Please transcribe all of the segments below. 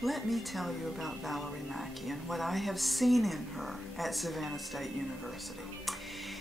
Let me tell you about Valerie Mackey and what I have seen in her at Savannah State University.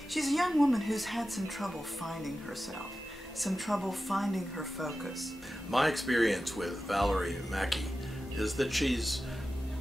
She's a young woman who's had some trouble finding herself, some trouble finding her focus. My experience with Valerie Mackey is that she's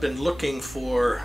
been looking for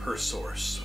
her source.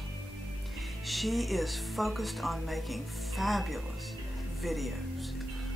She is focused on making fabulous videos.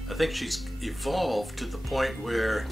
I think she's evolved to the point where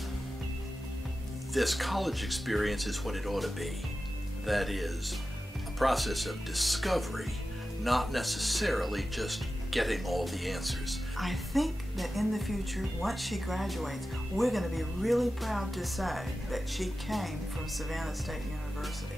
this college experience is what it ought to be. That is, a process of discovery, not necessarily just getting all the answers. I think that in the future, once she graduates, we're going to be really proud to say that she came from Savannah State University.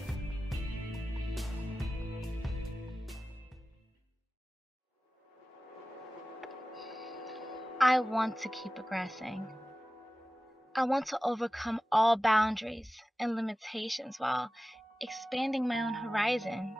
I want to keep progressing. I want to overcome all boundaries and limitations while expanding my own horizons.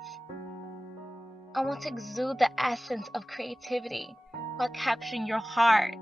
I want to exude the essence of creativity while capturing your heart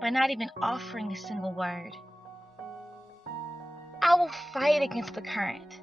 by not even offering a single word. I will fight against the current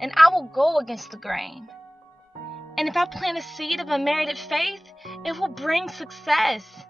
and I will go against the grain. And if I plant a seed of a merited faith, it will bring success.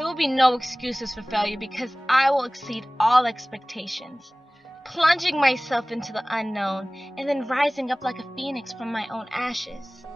There will be no excuses for failure because I will exceed all expectations, plunging myself into the unknown and then rising up like a phoenix from my own ashes.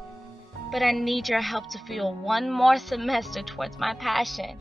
But I need your help to fuel one more semester towards my passion.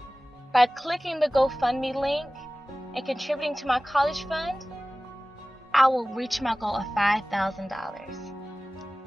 By clicking the GoFundMe link and contributing to my college fund, I will reach my goal of $5,000.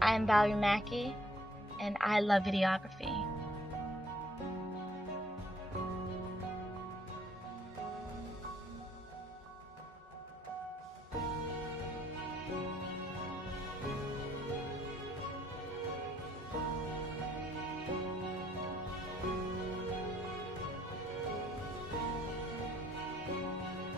I am Valerie Mackey, and I love videography.